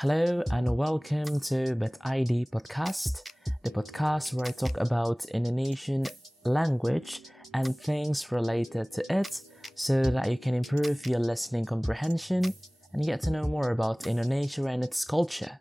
Hello and welcome to Bet ID podcast, the podcast where I talk about Indonesian language and things related to it so that you can improve your listening comprehension and get to know more about Indonesia and its culture.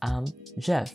I'm Jeff.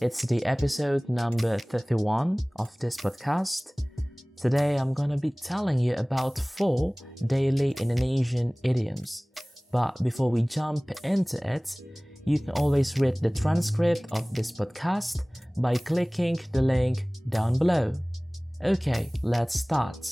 It's the episode number 31 of this podcast. Today I'm gonna be telling you about four daily Indonesian idioms. But before we jump into it, you can always read the transcript of this podcast by clicking the link down below. Okay, let's start.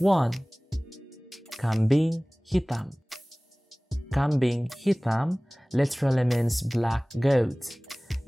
1. Kambing hitam Kambing hitam literally means black goat.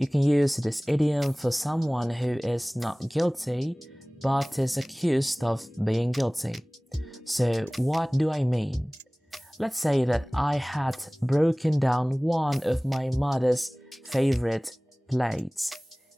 You can use this idiom for someone who is not guilty but is accused of being guilty. So, what do I mean? Let's say that I had broken down one of my mother's favorite plates.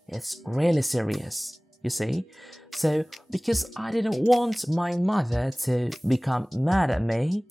It's really serious, you see? So, because I didn't want my mother to become mad at me,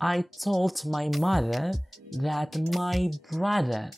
I told my mother that my brother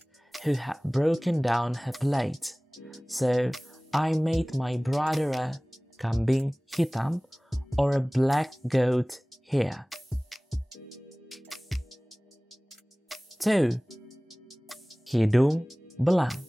who had broken down her plate. So I made my brother a kambing hitam or a black goat here. 2. Hidung belang.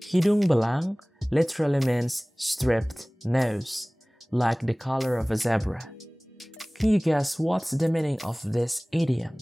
Hidung belang literally means stripped nose, like the color of a zebra. Can you guess what's the meaning of this idiom?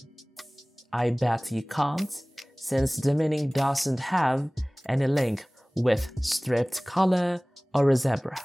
I bet you can't, since the meaning doesn't have any link with stripped color or a zebra.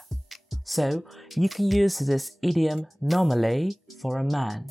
So you can use this idiom normally for a man.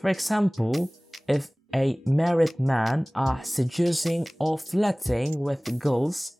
For example, if a married man are seducing or flirting with girls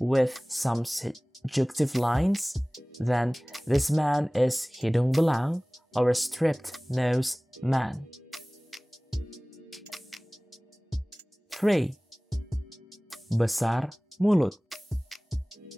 with some seductive lines, then this man is hidung belang or a stripped nose man. 3. Besar mulut.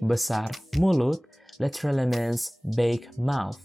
Besar mulut literally means big mouth.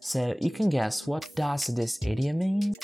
So you can guess what does this idiom mean?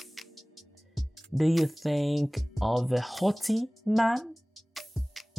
Do you think of a haughty man?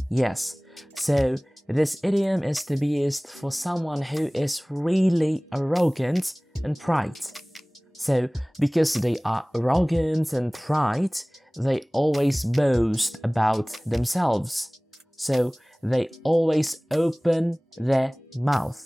Yes. So this idiom is to be used for someone who is really arrogant and pride. So, because they are arrogant and pride, they always boast about themselves. So, they always open their mouth.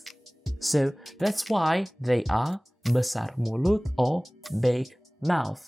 So, that's why they are besar mulut or big mouth.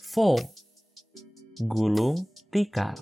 4. Gulung tikar.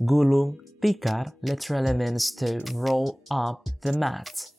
Gulung tikar literally means to roll up the mat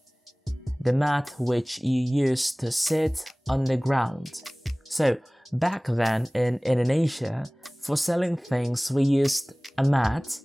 the mat which you use to sit on the ground. So, back then in Indonesia, for selling things, we used a mat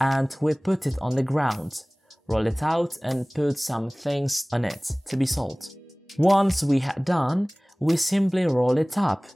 and we put it on the ground, roll it out, and put some things on it to be sold. Once we had done, we simply roll it up.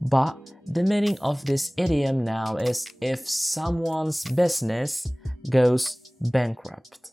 But the meaning of this idiom now is if someone's business goes bankrupt.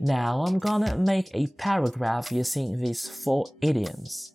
Now I'm gonna make a paragraph using these four idioms.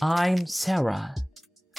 I'm Sarah.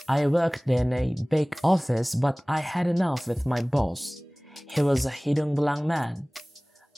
I worked in a big office, but I had enough with my boss. He was a hidung belang man.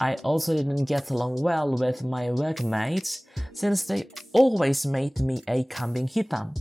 I also didn't get along well with my workmates since they always made me a kambing hitam.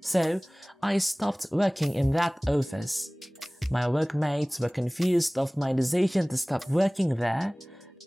So I stopped working in that office. My workmates were confused of my decision to stop working there,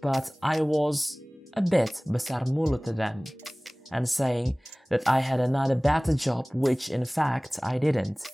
but I was a bit besar mulut to them and saying that I had another better job, which in fact I didn't.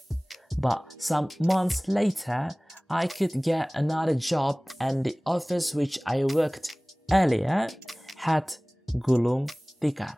But some months later, I could get another job and the office which I worked earlier had gulung tikar.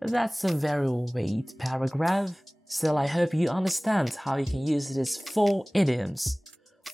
That's a very weight paragraph. Still, I hope you understand how you can use these four idioms.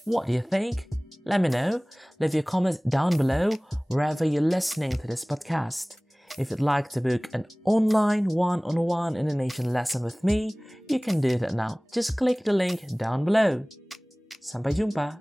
What do you think? Let me know. Leave your comments down below wherever you're listening to this podcast. If you'd like to book an online one-on-one Indonesian lesson with me, you can do that now. Just click the link down below. Sampai jumpa.